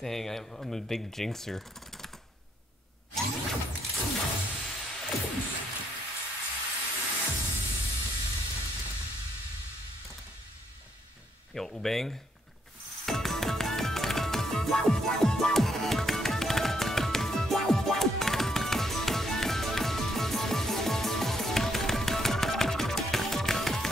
Dang, I'm, a big jinxer. Yo, Ubang.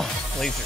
Oh, laser.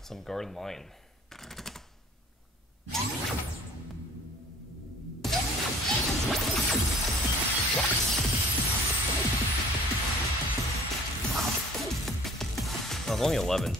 Some guard lion. I was only 11.